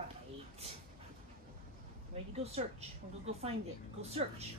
right. Ready? To go search. Go, go find it. Go search.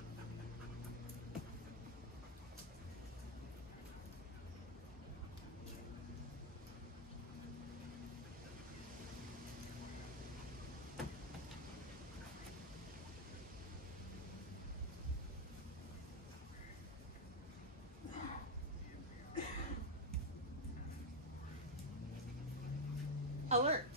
Alert.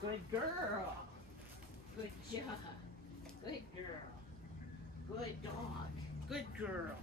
Good girl. Good job. Good girl. Good dog. Good girl.